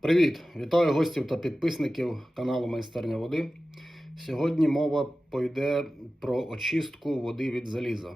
Привіт! Вітаю гостів та підписників каналу Майстерня води. Сьогодні мова пойде про очистку води від заліза.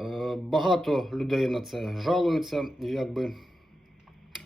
Е, Багато людей на це жалуються. Якби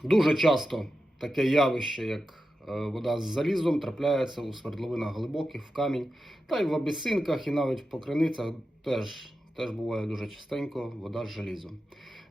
дуже часто таке явище, як е, вода з залізом, трапляється у свердловинах глибоких, в камінь, та й в обіцинках, і навіть в покриницях теж, теж буває дуже частенько вода з залізом.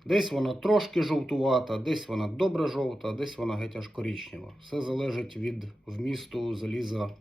Десь вона трошки жовтувата, десь вона добре жовта, десь вона геть аж корічнева. Все залежить від вмісту заліза е,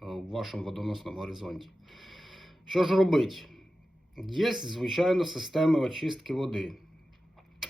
в вашому водоносному горизонті. Що ж робить? Є, звичайно, системи очистки води,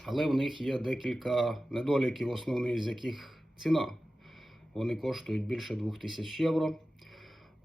але в них є декілька недоліків, основний з яких ціна. Вони коштують більше 2000 євро.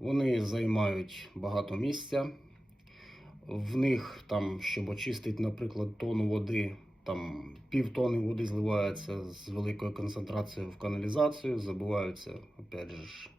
Вони займають багато місця. В них там, щоб очистити, наприклад, тонну води, там півтони води зливається з великою концентрацією в каналізацію. Забуваються, опять же,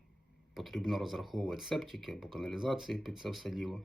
потрібно розраховувати септики або каналізації під це все діло.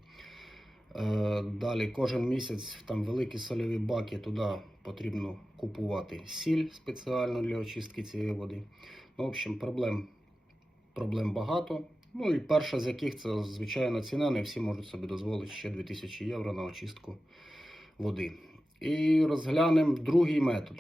Е, Далі кожен місяць там великі сольові баки, туди потрібно купувати сіль спеціально для очистки цієї води. Ну, в общем, проблем, проблем багато. Ну і перша з яких це звичайно ціна. Не всі можуть собі дозволити ще 2000 євро на очистку води. І розглянемо другий метод.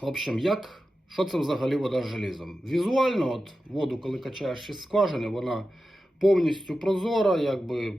В общем, як, що це взагалі вода з желізом? Візуально, от воду, коли качаєш із скважини, вона повністю прозора, якби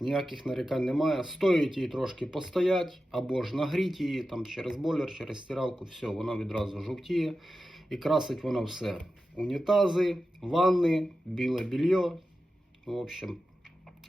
ніяких нарікань немає. Стоїть її трошки постоять, або ж нагріти її там, через бойлер, через стиралку, все, вона відразу жовтіє. І красить вона все. Унітази, ванни, біле білье. В общем,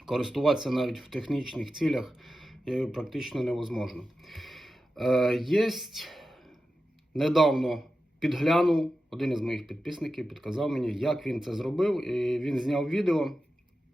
користуватися навіть в технічних цілях практично невозможно. Е, єсть недавно підглянув, один із моїх підписників підказав мені, як він це зробив. І він зняв відео.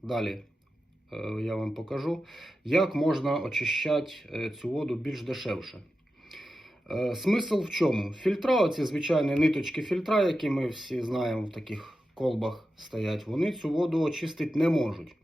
Далі е, я вам покажу, як можна очищати е, цю воду більш дешевше. Смисл в чому? Фільтра, оці звичайні ниточки фільтра, які ми всі знаємо в таких колбах стоять, вони цю воду очистити не можуть.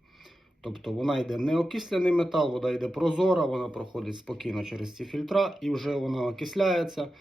Тобто вона йде не окислений метал, вода йде прозора, вона проходить спокійно через ці фільтра і вже вона окисляється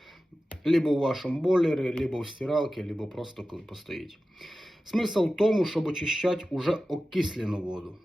либо у вашому бойлері, либо в стиралці, либо просто коли постоїть. Смисл в тому, щоб очищати уже окислену воду.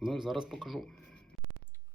Ну і зараз покажу.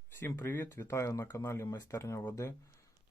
Всім привіт! Вітаю на каналі Майстерня води.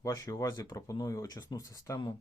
Вашій увазі пропоную очисну систему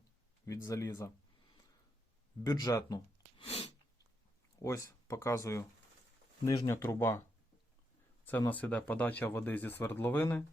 від заліза. Бюджетну. Ось показую нижня труба. Це в нас іде подача води зі свердловини.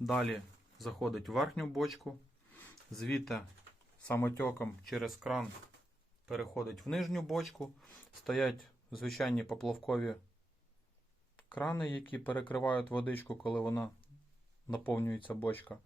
Далі заходить в верхню бочку. Звідти самотеком через кран переходить в нижню бочку. Стоять звичайні поплавкові крани, які перекривають водичку, коли вона наповнюється бочка.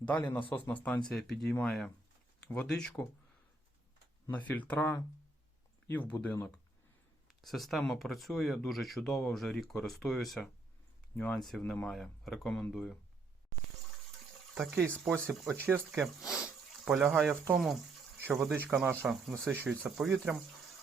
Далі насосна станція підіймає водичку на фільтра і в будинок. Система працює дуже чудово, вже рік користуюся, нюансів немає. Рекомендую. Такий спосіб очистки полягає в тому, що водичка наша насичується повітрям,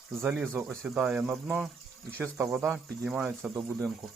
залізо осідає на дно і чиста вода підіймається до будинку.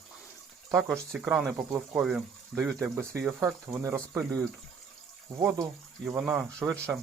Також ці крани попливкові дають якби свій ефект, вони розпилюють воду і вона швидше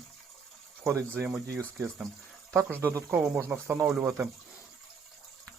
входить в взаємодію з киснем. Також додатково можна встановлювати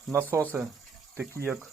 насоси, такі як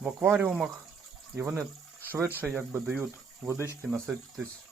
в акваріумах, і вони швидше якби дають водички насититись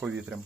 повітрям.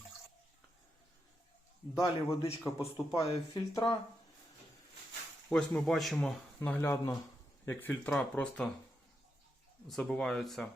Далі водичка поступає в фільтра. Ось ми бачимо наглядно, як фільтра просто забиваються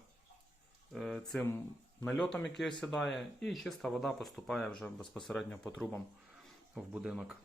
е, цим нальотом, який осідає, і чиста вода поступає вже безпосередньо по трубам в будинок.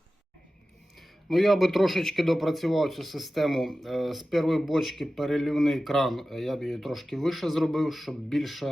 Ну, я би трошечки допрацював цю систему. Е, З першої бочки перелівний кран е, я б її трошки вище зробив, щоб більше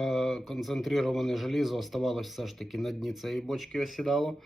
концентроване желізо оставалось все ж таки на дні цієї бочки осідало.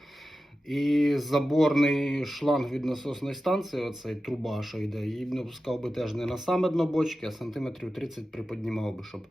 І заборний шланг від насосної станції, оцей труба, що йде, її б не пускав би теж не на саме дно бочки, а сантиметрів 30 приподнімав би, щоб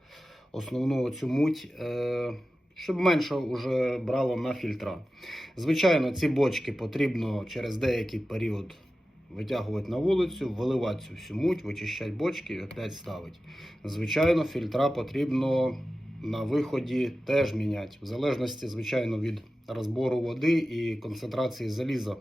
основну цю муть, е, щоб менше вже брало на фільтра. Звичайно, ці бочки потрібно через деякий період витягувати на вулицю, виливати цю всю муть, вичищати бочки і опять ставити. Звичайно, фільтра потрібно на виході теж міняти, в залежності, звичайно, від розбору води і концентрації заліза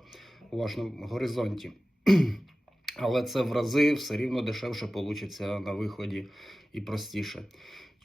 у вашому горизонті. Але це в рази все рівно дешевше вийде на виході і простіше,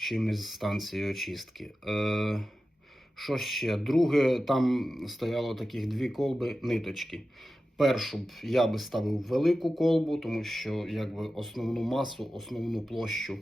чим із станції очистки. Е, що ще? Друге, там стояло таких дві колби ниточки. Першу б я би ставив велику колбу, тому що якби основну масу, основну площу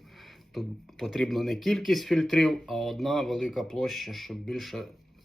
тут потрібно не кількість фільтрів, а одна велика площа, щоб більше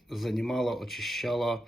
займала, очищала,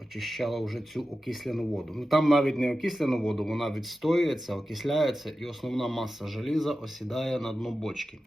очищала вже цю окислену воду. Ну там навіть не окислену воду, вона відстоюється, окисляється, і основна маса желіза осідає на дно бочки.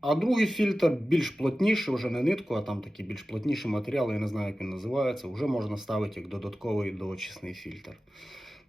А другий фільтр більш плотніший, вже не нитку, а там такі більш плотніші матеріали, я не знаю, як він називається, вже можна ставити як додатковий доочисний фільтр.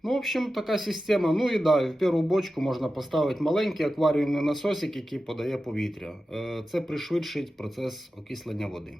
Ну, в общем, така система. Ну і да, в першу бочку можна поставити маленький акваріумний насосик, який подає повітря. Е, Це пришвидшить процес окислення води.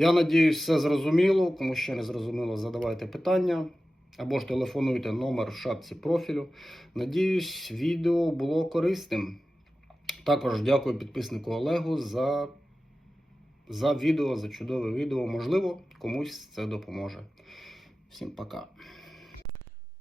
Я надіюсь, все зрозуміло. Кому ще не зрозуміло, задавайте питання або ж телефонуйте номер в шапці профілю. Надіюсь, відео було корисним. Також дякую підписнику Олегу за, за відео, за чудове відео. Можливо, комусь це допоможе. Всім пока.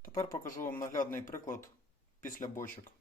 Тепер покажу вам наглядний приклад після бочок.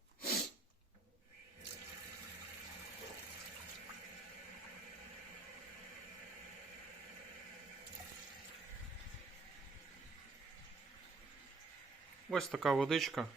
Ось така водичка.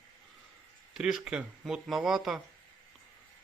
Трішки мутновата,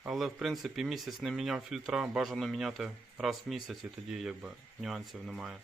але в принципі місяць не міняв фільтра, бажано міняти раз в місяць і тоді якби нюансів немає.